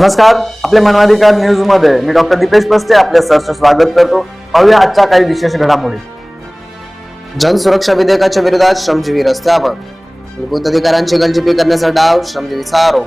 नमस्कार आपले मानवाधिकार न्यूजमध्ये मी डॉक्टर दीपेश बस्ते आपले सहर्ष स्वागत करतो. पाहूया आजच्या काही विशेष घडामोडी. जन सुरक्षा विधेयकाच्या विरोधात श्रमजीवी रस्त्यावर मूलभूत अधिकारांची गलजिपी करण्याचा डाव श्रमजीवीचा आरोप.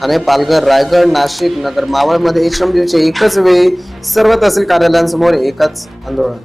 ठाणे पालघर रायगड नाशिक नगर मावळमध्ये श्रमजीवीचे एकच वेळी सर्व तहसील कार्यालयांसमोर एकच आंदोलन.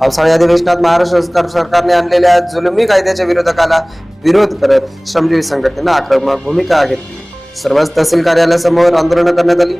पावसाळी अधिवेशनात महाराष्ट्र सरकार सरकारने आणलेल्या जुलमी कायद्याच्या विरोधकाला विरोध करत श्रमजीवी संघटनेनं आक्रमक भूमिका घेतली. सर्वच तहसील कार्यालयासमोर आंदोलनं करण्यात आली.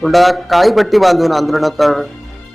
पुन्हा काळी पट्टी बांधून आंदोलनं कर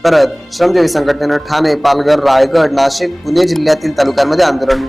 करत श्रमजीवी संघटनेनं ठाणे पालघर रायगड नाशिक पुणे जिल्ह्यातील तालुक्यांमध्ये आंदोलन.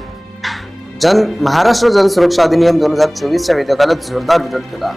जन महाराष्ट्र जनसुरक्षा अधिनियम दोन हजार चोवीसच्या विधेयकाला जोरदार विरोध केला.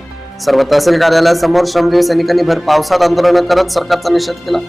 सर्व तहसील कार्यालयासमोर श्रमजीवी सैनिकांनी भर पावसात आंदोलन करत सरकारचा निषेध केला.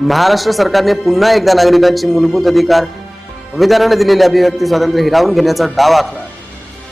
महाराष्ट्र सरकारने पुन्हा एकदा नागरिकांची मूलभूत अधिकार संविधानाने दिलेली अभिव्यक्ती स्वातंत्र्य हिरावून घेण्याचा डाव आखला.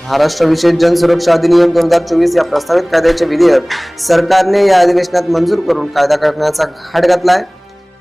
महाराष्ट्र विशेष जनसुरक्षा अधिनियम दोन हजार चोवीस या प्रस्तावित कायद्याचे विधेयक सरकारने या अधिवेशनात मंजूर करून कायदा करण्याचा घाट घातलाय.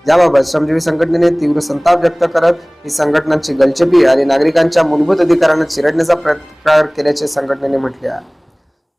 याबाबत श्रमजीवी संघटनेने तीव्र संताप व्यक्त करत ही संघटनांची गलचेपी आणि नागरिकांच्या मूलभूत अधिकारांना चिरडण्याचा प्रकार केल्याचे संघटनेने म्हटले आहे.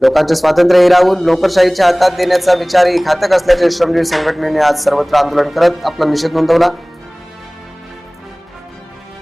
लोकांचे स्वातंत्र्य हिरावून लोकशाहीच्या हातात देण्याचा विचारही घातक असल्याचे श्रमजीवी संघटनेने आज सर्वत्र आंदोलन करत आपला निषेध नोंदवला.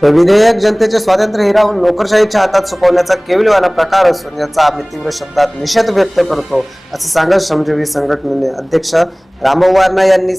विधेयक जनतेचे स्वातंत्र्य हिरावून लोकशाहीच्या हातात सोपवण्याचा केविलवाना प्रकार असून याचा आम्ही तीव्र शब्दात निषेध व्यक्त करतो असं सांगत श्रमजीवी संघटनेने अध्यक्ष रामभाऊ यांनी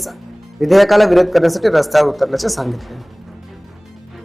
विधेयकाला विरोध करण्यासाठी रस्त्यावर उतरल्याचे सांगितले.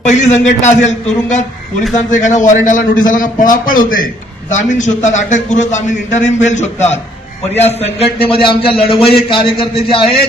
पहिली संघटना असेल तुरुंगात पोलिसांचं एखादा वॉरंट आला नोटीस आला का पळापळ होते. जामीन शोधतात अटकपूर्व जामीन इंटरिम बेल शोधतात. पण या संघटनेमध्ये आमच्या लढवय्ये कार्यकर्ते जे आहेत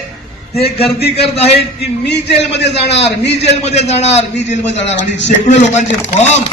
ते गर्दी करत आहेत की मी जेलमध्ये जाणार मी जेलमध्ये जाणार मी जेलमध्ये जाणार. आणि शेकडो लोकांचे फॉर्म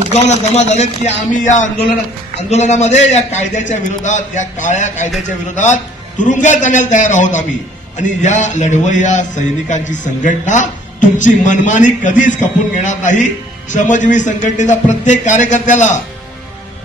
उद्गावला जमा झालेत की आम्ही या आंदोलन आंदोलनामध्ये या कायद्याच्या विरोधात या काळ्या कायद्याच्या विरोधात तुरुंगात जाण्याला तयार आहोत आम्ही. आणि या लढवय्या सैनिकांची संघटना तुमची मनमानी कधीच खपून घेणार नाही. श्रमजीवी संघटनेचा प्रत्येक कार्यकर्त्याला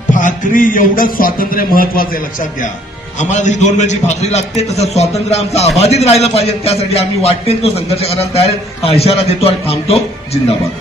भाकरी एवढं स्वातंत्र्य महत्वाचं आहे लक्षात घ्या. आम्हाला जशी दोन वेळची भाकरी लागते तसं स्वातंत्र्य आमचं अबाधित राहिलं पाहिजे. त्यासाठी आम्ही वाटेल तो संघर्ष करायला तयार आहे. हा इशारा देतो आणि थांबतो. जिंदाबाद.